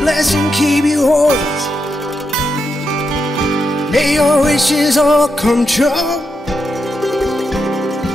bless and keep you always. May your wishes all come true.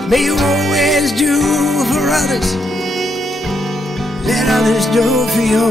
May you always do for others. Let others do for you.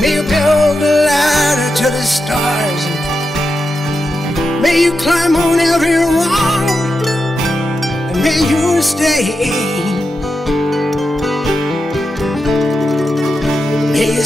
May you build a ladder to the stars. May you climb on every wall. And may you stay.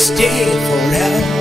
Stay forever.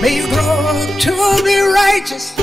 May you grow up to be righteous.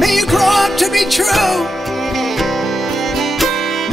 May you grow up to be true.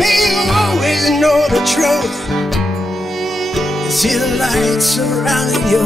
May you always know the truth. And see the light surrounding you.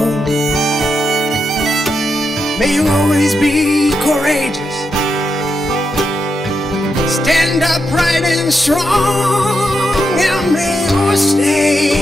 May you always be courageous. Stand upright and strong. And may you stay.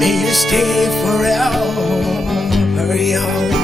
May you stay forever young.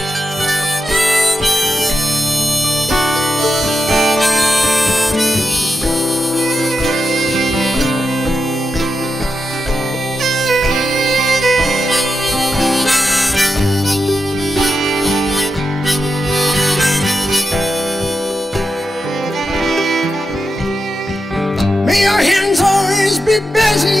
May your hands always be busy,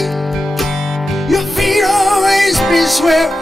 your feet always be swift.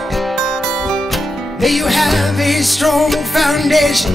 May you have a strong foundation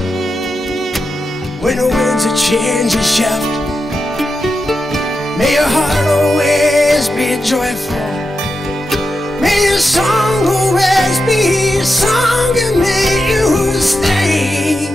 when the winds of change and shift. May your heart always be joyful. May your song always be sung, and may you stay.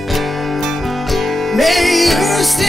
May you stay,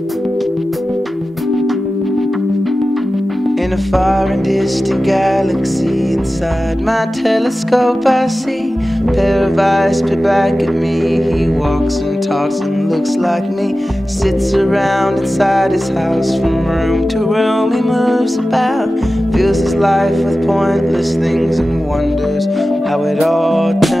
In a far and distant galaxy, inside my telescope, I see a pair of eyes peer back at me. He walks and talks and looks like me. Sits around inside his house from room to room. He moves about, fills his life with pointless things and wonders how it all turns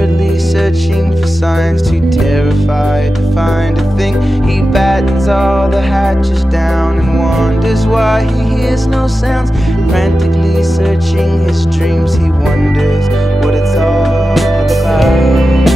desperately searching for signs, too terrified to find a thing. He battens all the hatches down and wonders why he hears no sounds. Frantically searching his dreams, he wonders what it's all about.